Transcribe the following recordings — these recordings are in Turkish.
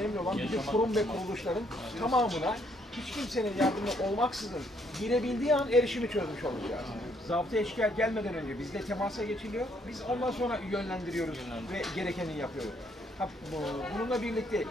önemli olan bütün kurum ve kuruluşların tamamına hiç kimsenin yardımı olmaksızın girebildiği an erişimi çözmüş olacağız. Zabıta eşkal gelmeden önce bizle temasa geçiliyor. Biz ondan sonra yönlendiriyoruz ve gerekeni yapıyoruz. Ha, bu- bununla birlikte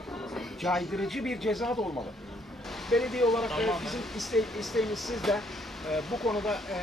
caydırıcı bir ceza da olmalı. Belediye olarak e, bizim iste, isteğimiz sizde e, bu konuda e,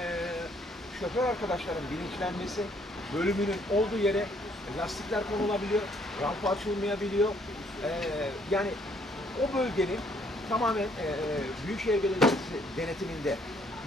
şoför arkadaşların bilinçlenmesi, bölümünün olduğu yere lastikler konulabiliyor, rampa açılmayabiliyor. E, yani o bölgenin tamamen e, Büyükşehir Belediyesi denetiminde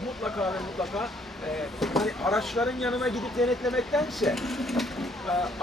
mutlaka ve mutlaka e, hani araçların yanına gidip denetlemektense e,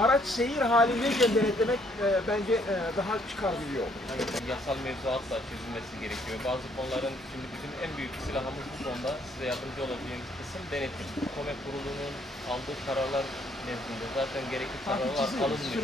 araç seyir halindeyken denetlemek e, bence e, daha çıkarılıyor. Evet, yasal mevzuatla çözülmesi gerekiyor. Bazı konuların şimdi bizim en büyük silahımız bu konuda size yardımcı olabileceğimiz kısım denetim. KOME kurulunun aldığı kararlar nezdinde zaten gerekli kararlar alınmış.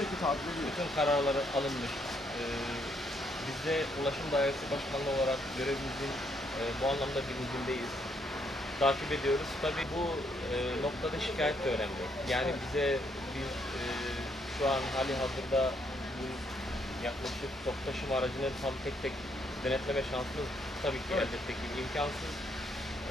Bütün kararları alınmış. Ee, biz de Ulaşım Dairesi Başkanlığı olarak görevimizin e, bu anlamda bilincindeyiz. Takip ediyoruz. Tabii bu e, noktada şikayet de önemli. Yani bize biz e, şu an hali hazırda bu yaklaşık top taşıma aracını tam tek tek denetleme şansımız tabii ki elbette ki imkansız.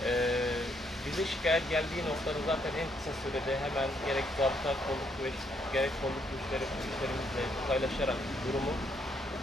Ee, bize şikayet geldiği noktada zaten en kısa sürede hemen gerek zabıta kolluk ve gerek kolluk güçleri güçlerimizle paylaşarak durumu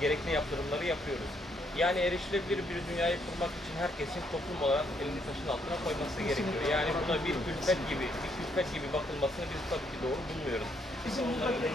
gerekli yaptırımları yapıyoruz. Yani erişilebilir bir dünyayı kurmak için herkesin toplum olarak elini taşın altına koyması gerekiyor. Yani buna bir külfet gibi, bir külfet gibi bakılmasını biz tabii ki doğru bulmuyoruz. Bizim buradaki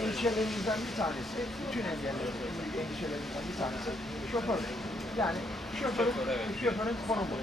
endişelerimizden bir tanesi, bütün endişelerimizden bir tanesi şoför. Yani şoförün, Şoför, evet. şoförün konumu.